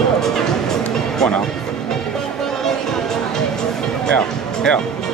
Come on now. Yeah, yeah.